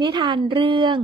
นิทานเรื่อง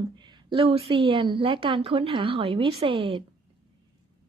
ลูเซียนและการค้นหาหอยวิเศษ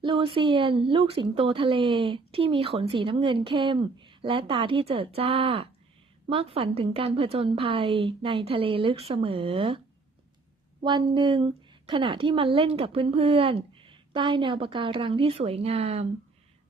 ลูเซียน ลูกสิงโตทะเลที่มีขนสีน้ำเงินเข้ม และตาที่เจิดจ้า มักฝันถึงการผจญภัยในทะเลลึกเสมอ วันหนึ่ง ขณะที่มันเล่นกับเพื่อนๆ ใต้แนวปะการังที่สวยงาม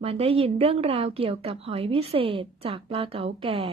มันได้ยินเรื่องราวเกี่ยวกับหอยวิเศษจากปลาเก๋าแก่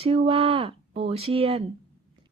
ชื่อว่า โอเชียน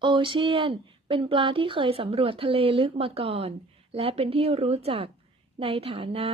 โอเชียน เป็นปลาที่เคยสำรวจทะเลลึกมาก่อน และเป็นที่รู้จักในฐานะ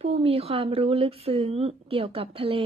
ผู้มีความรู้ลึกซึ้งเกี่ยวกับทะเล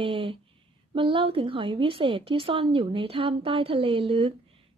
มันเล่าถึงหอยวิเศษที่ซ่อนอยู่ในถ้ำใต้ทะเลลึก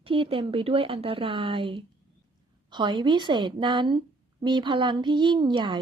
ที่เต็มไปด้วยอันตราย หอยวิเศษนั้น มีพลังที่ยิ่งใหญ่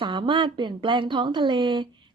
สามารถเปลี่ยนแปลงท้องทะเล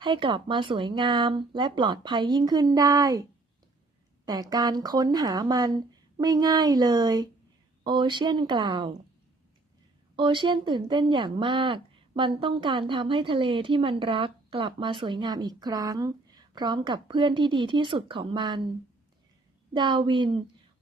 ให้กลับมาสวยงามและปลอดภัยยิ่งขึ้นได้ แต่การค้นหามันไม่ง่ายเลย โอเชียนกล่าว โอเชียนตื่นเต้นอย่างมาก มันต้องการทำให้ทะเลที่มันรักกลับมาสวยงามอีกครั้ง พร้อมกับเพื่อนที่ดีที่สุดของมัน ดาวิน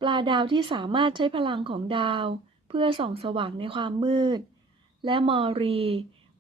ปลาดาวที่สามารถใช้พลังของดาว เพื่อส่องสว่างในความมืด และมอรี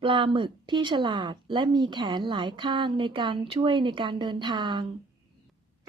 ปลาหมึกที่ฉลาดและมีแขนหลายข้างในการช่วยในการเดินทาง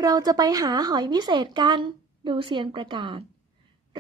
เราจะไปหาหอยวิเศษกัน ดูเซียนประกาศ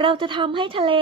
เราจะทำให้ทะเล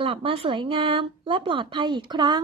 กลับมาสวยงามและปลอดภัยอีกครั้ง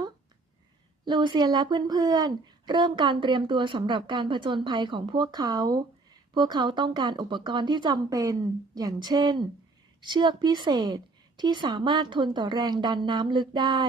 ลูเซียนและเพื่อนๆ เริ่มการเตรียมตัวสำหรับการผจญภัยของพวกเขา พวกเขาต้องการอุปกรณ์ที่จำเป็น อย่างเช่น เชือกพิเศษที่สามารถทนต่อแรงดันน้ำลึกได้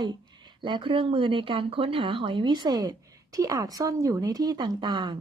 และเครื่องมือในการค้นหาหอยวิเศษที่อาจซ่อนอยู่ในที่ต่าง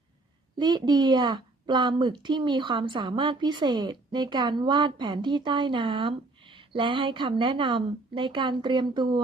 ๆ ลิเดีย ปลาหมึกที่มีความสามารถพิเศษในการวาดแผนที่ใต้น้ำ และให้คำแนะนำในการเตรียมตัว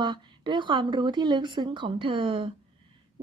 ด้วยความรู้ที่ลึกซึ้งของเธอ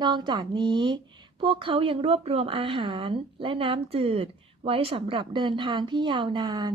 นอกจากนี้ พวกเขายังรวบรวมอาหารและน้ำจืดไว้สำหรับเดินทางที่ยาวนาน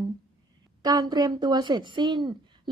การเตรียมตัวเสร็จสิ้น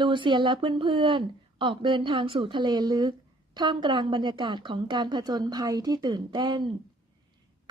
ลูเซียนและเพื่อนๆ ออกเดินทางสู่ทะเลลึก ท่ามกลางบรรยากาศของการผจญภัยที่ตื่นเต้น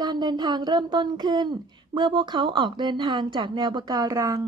การเดินทางเริ่มต้นขึ้น เมื่อพวกเขาออกเดินทางจากแนวปะการัง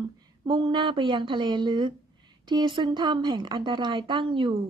มุ่งหน้าไปยังทะเลลึก ที่ซึ่งถ้ำแห่งอันตรายตั้งอยู่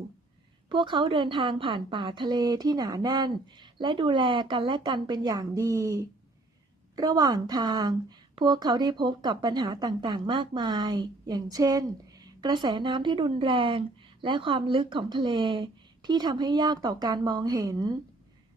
พวกเขาเดินทางผ่านป่าทะเลที่หนาแน่น และดูแลกันและกันเป็นอย่างดี ระหว่างทาง พวกเขาได้พบกับปัญหาต่างๆ มากมาย อย่างเช่น กระแสน้ำที่รุนแรง และความลึกของทะเลที่ทำให้ยากต่อการมองเห็น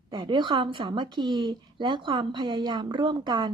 แต่ด้วยความสามัคคีและความพยายามร่วมกัน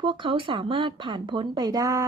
พวกเขาสามารถผ่านพ้นไปได้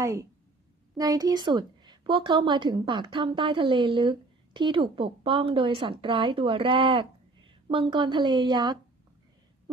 ในที่สุด พวกเขามาถึงปากถ้ำใต้ทะเลลึกที่ถูกปกป้องโดยสัตว์ร้ายตัวแรก มังกรทะเลยักษ์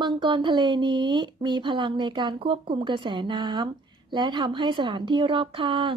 มังกรทะเลนี้มีพลังในการควบคุมกระแสน้ำและทำให้สถานที่รอบข้าง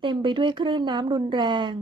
เต็มไปด้วยคลื่นน้ำรุนแรง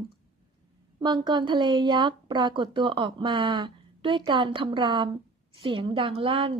มังกรทะเลยักษ์ปรากฏตัวออกมา ด้วยการคำราม เสียงดังลั่น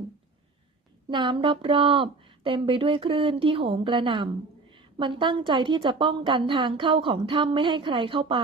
น้ำรอบๆ เต็มไปด้วยคลื่นที่โหมกระหน่ำ มันตั้งใจที่จะป้องกันทางเข้าของถ้ำไม่ให้ใครเข้าไป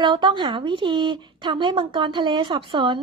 เราต้องหาวิธีทำให้มังกรทะเลสับสน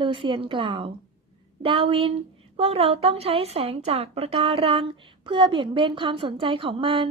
ลูเซียนกล่าว ดาวิน พวกเราต้องใช้แสงจากประการัง เพื่อเบี่ยงเบนความสนใจของมัน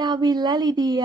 ดาวินและลีเดีย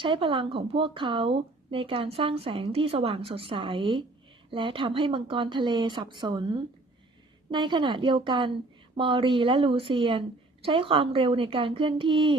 ใช้พลังของพวกเขาในการสร้างแสงที่สว่างสดใส และทำให้มังกรทะเลสับสน ในขณะเดียวกัน มอรีและลูเซียน ใช้ความเร็วในการเคลื่อนที่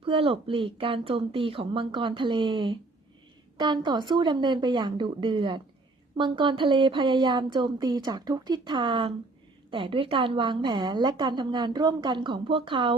เพื่อหลบหลีกการโจมตีของมังกรทะเล การต่อสู้ดำเนินไปอย่างดุเดือด มังกรทะเลพยายามโจมตีจากทุกทิศทาง แต่ด้วยการวางแผนและการทำงานร่วมกันของพวกเขา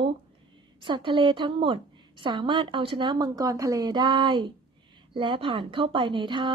สัตว์ทะเลทั้งหมดสามารถเอาชนะมังกรทะเลได้ และผ่านเข้าไปในถ้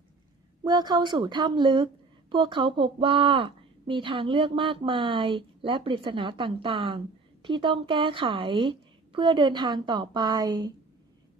ำเมื่อเข้าสู่ถ้ำลึก พวกเขาพบว่ามีทางเลือกมากมายและปริศนาต่างๆ ที่ต้องแก้ไข เพื่อเดินทางต่อไป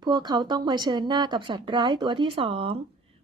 พวกเขาต้องเผชิญหน้ากับสัตว์ร้ายตัวที่สอง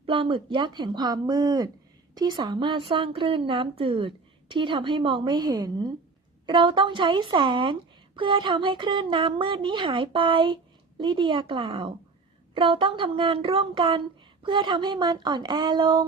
ปลาหมึกยักษ์แห่งความมืด ที่สามารถสร้างคลื่นน้ำจืดที่ทำให้มองไม่เห็น เราต้องใช้แสง เพื่อทำให้คลื่นน้ำมืดนี้หายไป ลิเดียกล่าว เราต้องทำงานร่วมกัน เพื่อทำให้มันอ่อนแอลง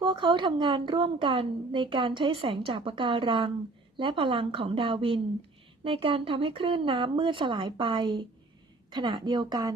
พวกเขาทำงานร่วมกันในการใช้แสงจากปะการัง และพลังของดาวิน ในการทำให้คลื่นน้ำมืดสลายไป ขณะเดียวกัน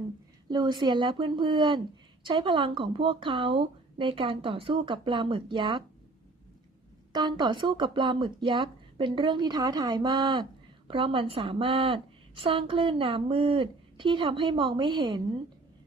ลูเซียนและเพื่อนๆ ใช้พลังของพวกเขาในการต่อสู้กับปลาหมึกยักษ์ การต่อสู้กับปลาหมึกยักษ์เป็นเรื่องที่ท้าทายมาก เพราะมันสามารถสร้างคลื่นน้ำมืดที่ทำให้มองไม่เห็น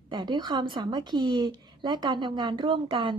แต่ด้วยความสามัคคีและการทำงานร่วมกัน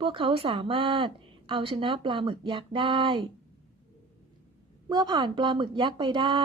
พวกเขาสามารถเอาชนะปลาหมึกยักษ์ได้ เมื่อผ่านปลาหมึกยักษ์ไปได้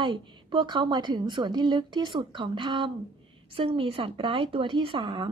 พวกเขามาถึงส่วนที่ลึกที่สุดของถ้ำซึ่งมีสัตว์ร้ายตัวที่สาม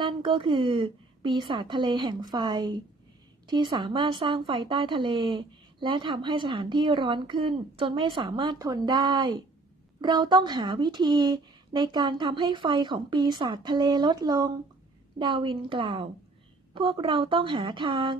นั่นก็คือ ปีศาจทะเลแห่งไฟ ที่สามารถสร้างไฟใต้ทะเล และทำให้สถานที่ร้อนขึ้นจนไม่สามารถทนได้ เราต้องหาวิธีในการทำให้ไฟของปีศาจทะเลลดลง ดาวินกล่าว พวกเราต้องหาทาง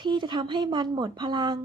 ที่จะทำให้มันหมดพลัง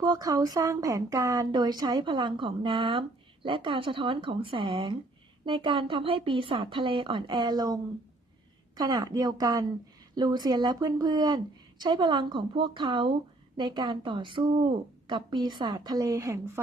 พวกเขาสร้างแผนการโดยใช้พลังของน้ำและการสะท้อนของแสง ในการทำให้ปีศาจทะเลอ่อนแอลง ขณะเดียวกัน ลูเซียนและเพื่อนๆ ใช้พลังของพวกเขาในการต่อสู้กับปีศาจทะเลแห่งไฟ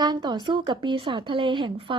การต่อสู้กับปีศาจทะเลแห่งไฟ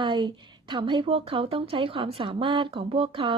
ทำให้พวกเขาต้องใช้ความสามารถของพวกเขา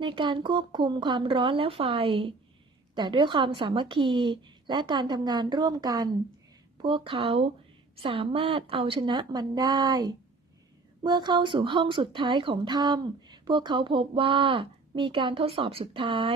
ในการควบคุมความร้อนและไฟ แต่ด้วยความสามัคคีและการทำงานร่วมกัน พวกเขาสามารถเอาชนะมันได้ เมื่อเข้าสู่ห้องสุดท้ายของถ้ำพวกเขาพบว่ามีการทดสอบสุดท้าย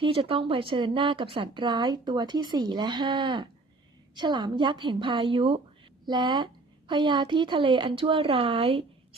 ที่จะต้องเผชิญหน้ากับสัตว์ร้ายตัวที่ 4 และ 5 ฉลามยักษ์แห่งพายุ และพญาที่ทะเลอันชั่วร้าย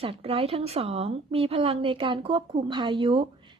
สัตว์ร้ายทั้งสอง มีพลังในการควบคุมพายุ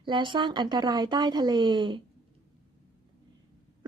และสร้างอันตรายใต้ทะเล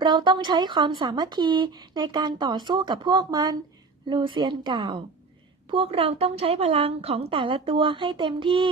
เราต้องใช้ความสามัคคีในการต่อสู้กับพวกมัน ลูเซียนกล่าว พวกเราต้องใช้พลังของแต่ละตัวให้เต็มที่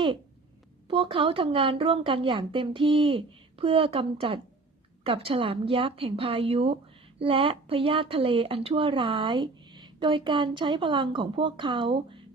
พวกเขาทำงานร่วมกันอย่างเต็มที่ เพื่อกำจัดกับฉลามยักษ์แห่งพายุ และพยาธิทะเลอันชั่วร้าย โดยการใช้พลังของพวกเขา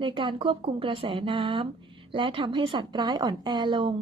ในการควบคุมกระแสน้ำและทำให้สัตว์ร้ายอ่อนแอลง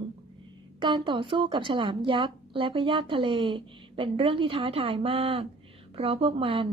การต่อสู้กับฉลามยักษ์และพยาธิทะเล เป็นเรื่องที่ท้าทายมาก เพราะพวกมัน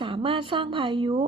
สามารถสร้างพายุ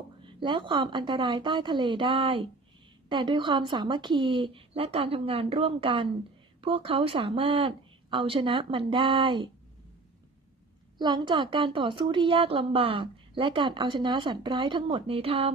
และความอันตรายใต้ทะเลได้ แต่ด้วยความสามัคคีและการทำงานร่วมกัน พวกเขาสามารถเอาชนะมันได้ หลังจากการต่อสู้ที่ยากลำบาก และการเอาชนะสัตว์ร้ายทั้งหมดในถ้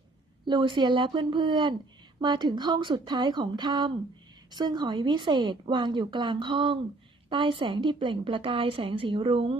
ำลูเซียนและเพื่อนๆ มาถึงห้องสุดท้ายของถ้ำ ซึ่งหอยวิเศษวางอยู่กลางห้อง ใต้แสงที่เปล่งประกายแสงสีรุง้ง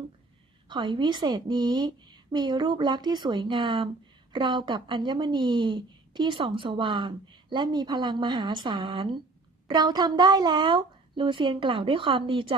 หอยวิเศษนี้มีรูปลักษณ์ที่สวยงาม ราวกับอัญมณีที่ส่องสว่าง และมีพลังมหาศาล เราทำได้แล้ว ลูเซียนกล่าวด้วยความดีใจ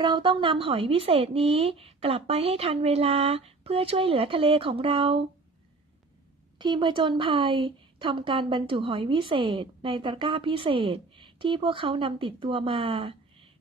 เราต้องนำหอยวิเศษนี้กลับไปให้ทันเวลาเพื่อช่วยเหลือทะเลของเรา ทีมผจญภัย ทำการบรรจุหอยวิเศษในตะกร้าพิเศษที่พวกเขานำติดตัวมา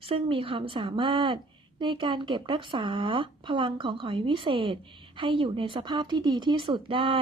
ซึ่งมีความสามารถในการเก็บรักษาพลังของหอยวิเศษให้อยู่ในสภาพที่ดีที่สุดได้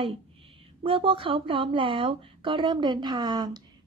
เมื่อพวกเขาพร้อมแล้วก็เริ่มเดินทาง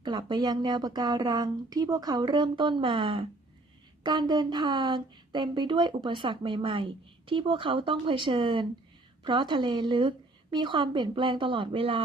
กลับไปยังแนวปะการังที่พวกเขาเริ่มต้นมา การเดินทางเต็มไปด้วยอุปสรรคใหม่ๆ ที่พวกเขาต้องเผชิญ เพราะทะเลลึกมีความเปลี่ยนแปลงตลอดเวลา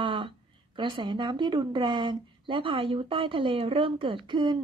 กระแสน้ำที่รุนแรง และพายุใต้ทะเลเริ่มเกิดขึ้น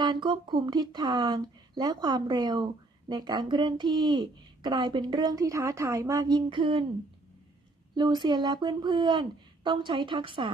การควบคุมทิศทางและความเร็ว ในการเคลื่อนที่กลายเป็นเรื่องที่ท้าทายมากยิ่งขึ้น ลูเซียและเพื่อนๆ ต้องใช้ทักษะ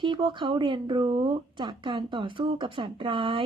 ที่พวกเขาเรียนรู้จากการต่อสู้กับสัตว์ร้าย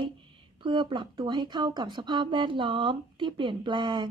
เพื่อปรับตัวให้เข้ากับสภาพแวดล้อมที่เปลี่ยนแปลง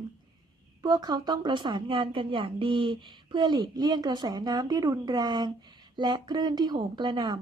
พวกเขาต้องประสานงานกันอย่างดี เพื่อหลีกเลี่ยงกระแสน้ำที่รุนแรง และคลื่นที่โหมกระหน่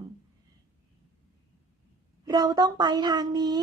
ำ เราต้องไปทางนี้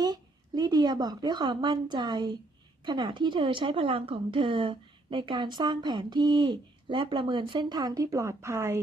ลิเดียบอกด้วยความมั่นใจ ขณะที่เธอใช้พลังของเธอในการสร้างแผนที่และประเมินเส้นทางที่ปลอดภัย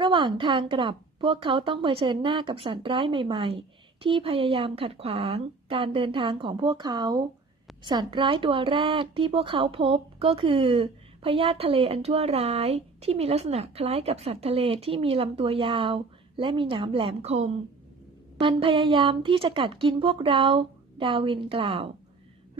ระหว่างทางกลับพวกเขาต้องเผชิญหน้ากับสัตว์ร้ายใหม่ ๆ ที่พยายามขัดขวางการเดินทางของพวกเขา สัตว์ร้ายตัวแรกที่พวกเขาพบก็คือ พยาธิทะเลอันชั่วร้ายที่มีลักษณะคล้ายกับสัตว์ทะเลที่มีลำตัวยาว และมีหนามแหลมคม มันพยายามที่จะกัดกินพวกเรา ดาวินกล่าว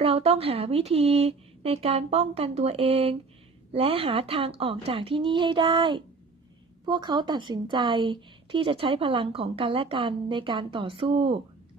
เราต้องหาวิธีในการป้องกันตัวเอง และหาทางออกจากที่นี่ให้ได้ พวกเขาตัดสินใจที่จะใช้พลังของกันและกันในการต่อสู้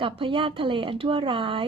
กับพยาธิทะเลอันชั่วร้าย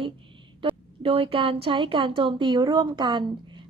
โดยโดยการใช้การโจมตีร่วมกัน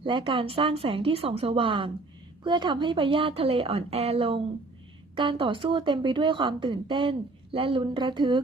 และการสร้างแสงที่ส่องสว่าง เพื่อทำให้พยาธิทะเลอ่อนแอลง การต่อสู้เต็มไปด้วยความตื่นเต้นและลุ้นระทึก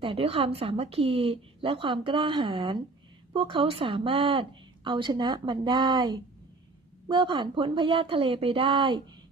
แต่ด้วยความสามัคคีและความกล้าหาญพวกเขาสามารถเอาชนะมันได้ เมื่อผ่านพ้นพยาธิทะเลไปได้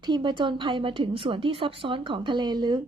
ทีมประจนภัยมาถึงส่วนที่ซับซ้อนของทะเลลึก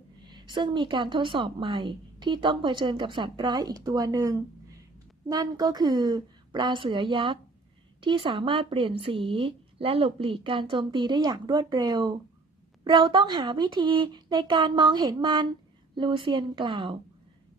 ซึ่งมีการทดสอบใหม่ที่ต้องเผชิญกับสัตว์ร้ายอีกตัวหนึ่ง นั่นก็คือ ปลาเสือยักษ์ ที่สามารถเปลี่ยนสี และหลบหลีกการโจมตีได้อย่างรวดเร็ว เราต้องหาวิธีในการมองเห็นมัน ลูเซียนกล่าว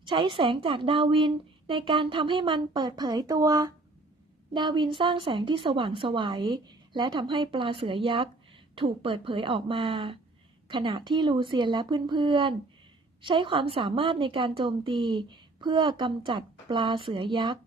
ใช้แสงจากดาวินในการทำให้มันเปิดเผยตัว ดาวินสร้างแสงที่สว่างสวัยและทำให้ปลาเสือยักษ์ถูกเปิดเผยออกมา ขณะที่ลูเซียนและเพื่อนๆ ใช้ความสามารถในการโจมตี เพื่อกำจัดปลาเสือยักษ์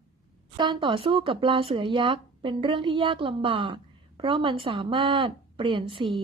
การต่อสู้กับปลาเสือยักษ์ เป็นเรื่องที่ยากลำบาก เพราะมันสามารถเปลี่ยนสี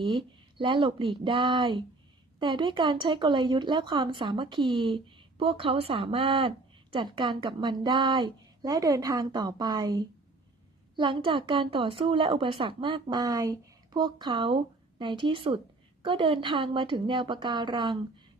และหลบหลีกได้ แต่ด้วยการใช้กลยุทธ์และความสามัคคี พวกเขาสามารถจัดการกับมันได้ และเดินทางต่อไป หลังจากการต่อสู้และอุปสรรคมากมาย พวกเขาในที่สุดก็เดินทางมาถึงแนวปะการัง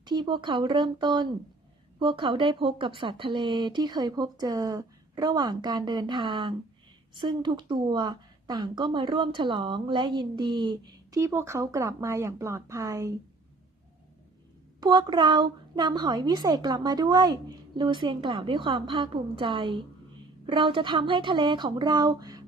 ที่พวกเขาเริ่มต้น พวกเขาได้พบกับสัตว์ทะเลที่เคยพบเจอ ระหว่างการเดินทาง ซึ่งทุกตัวต่างก็มาร่วมฉลองและยินดีที่พวกเขากลับมาอย่างปลอดภัย พวกเรานำหอยวิเศษกลับมาด้วย ลูเซียนกล่าวด้วยความภาคภูมิใจ เราจะทำให้ทะเลของเรา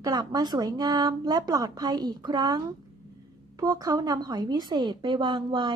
กลับมาสวยงามและปลอดภัยอีกครั้ง พวกเขานำหอยวิเศษไปวางไว้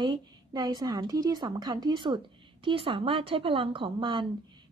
ในสถานที่ที่สำคัญที่สุดที่สามารถใช้พลังของมัน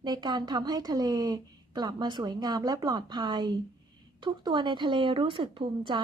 ในการทำให้ทะเลกลับมาสวยงามและปลอดภัย ทุกตัวในทะเลรู้สึกภูมิใจ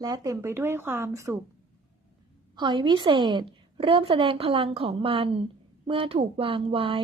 และเต็มไปด้วยความสุข หอยวิเศษเริ่มแสดงพลังของมัน เมื่อถูกวางไว้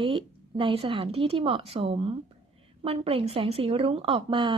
ในสถานที่ที่เหมาะสม มันเปล่งแสงสีรุ้งออกมา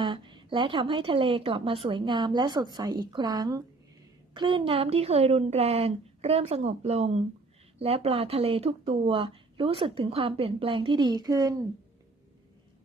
และทำให้ทะเลกลับมาสวยงามและสดใสอีกครั้ง คลื่นน้ำที่เคยรุนแรง เริ่มสงบลง และปลาทะเลทุกตัวรู้สึกถึงความเปลี่ยนแปลงที่ดีขึ้น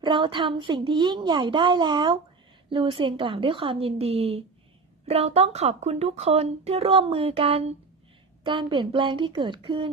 เราทำสิ่งที่ยิ่งใหญ่ได้แล้ว ลูเซียนกล่าวด้วยความยินดี เราต้องขอบคุณทุกคนที่ร่วมมือกัน การเปลี่ยนแปลงที่เกิดขึ้น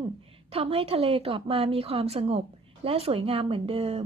ทำให้ทะเลกลับมามีความสงบและสวยงามเหมือนเดิม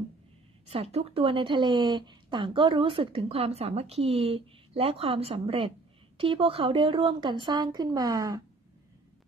สัตว์ทุกตัวในทะเลต่างก็รู้สึกถึงความสามัคคี และความสำเร็จที่พวกเขาได้ร่วมกันสร้างขึ้นมา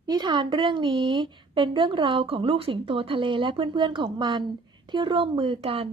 นิทานเรื่องนี้เป็นเรื่องราวของลูกสิงโตทะเลและเพื่อนๆของมันที่ร่วมมือกัน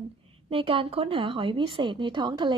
ในการค้นหาหอยวิเศษในท้องทะเล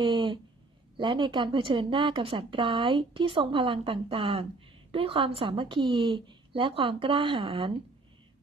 และในการเผชิญหน้ากับสัตว์ร้ายที่ทรงพลังต่างๆ ด้วยความสามัคคีและความกล้าหาญ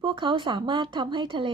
พวกเขาสามารถทำให้ทะเล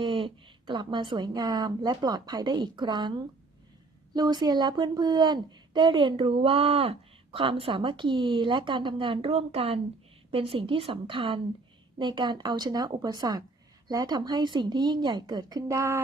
กลับมาสวยงามและปลอดภัยได้อีกครั้ง ลูเซียนและเพื่อนๆ ได้เรียนรู้ว่า ความสามัคคีและการทำงานร่วมกัน เป็นสิ่งที่สำคัญ ในการเอาชนะอุปสรรค และทำให้สิ่งที่ยิ่งใหญ่เกิดขึ้นได้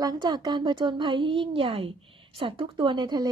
หลังจากการผจญภัยที่ยิ่งใหญ่ สัตว์ทุกตัวในทะเล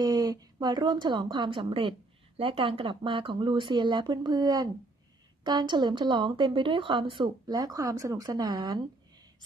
มาร่วมฉลองความสำเร็จ และการกลับมาของลูเซียนและเพื่อนๆ การเฉลิมฉลองเต็มไปด้วยความสุขและความสนุกสนาน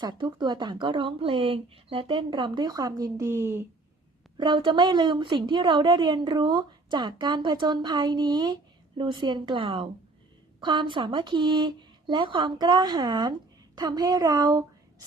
สัตว์ทุกตัวต่างก็ร้องเพลง และเต้นรำด้วยความยินดี เราจะไม่ลืมสิ่งที่เราได้เรียนรู้จากการผจญภัยนี้ ลูเซียนกล่าว ความสามัคคีและความกล้าหาญทำให้เรา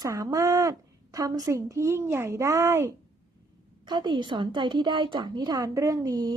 สามารถทำสิ่งที่ยิ่งใหญ่ได้ คติสอนใจที่ได้จากนิทานเรื่องนี้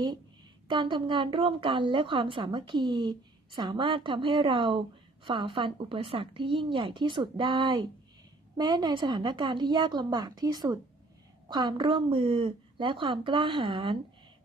การทำงานร่วมกันและความสามัคคี สามารถทำให้เราฝ่าฟันอุปสรรคที่ยิ่งใหญ่ที่สุดได้ แม้ในสถานการณ์ที่ยากลำบากที่สุด ความร่วมมือและความกล้าหาญ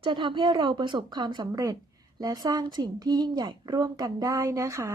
จะทำให้เราประสบความสำเร็จ และสร้างสิ่งที่ยิ่งใหญ่ร่วมกันได้นะคะ